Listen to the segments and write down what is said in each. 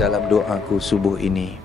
Dalam doaku subuh ini,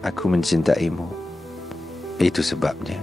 aku mencintaimu. Itu sebabnya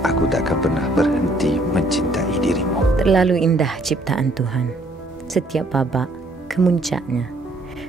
aku takkan pernah berhenti mencintai dirimu. Terlalu indah ciptaan Tuhan. Setiap babak, kemuncaknya,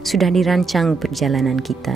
sudah dirancang perjalanan kita.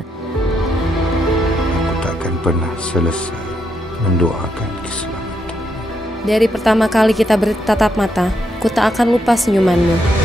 Aku takkan pernah selesai mendoakan keselamatan. Dari pertama kali kita bertatap mata, ku tak akan lupa senyumanmu.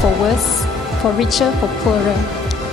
For worse, for richer, for poorer,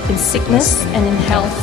in sickness and in health,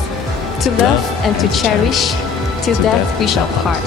to love and to cherish, till death we shall part.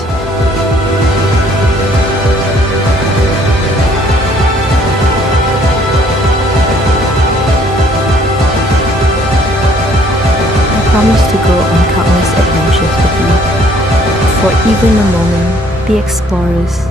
I promise to go on countless adventures with you. For even a moment, be explorers,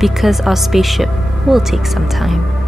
because our spaceship will take some time.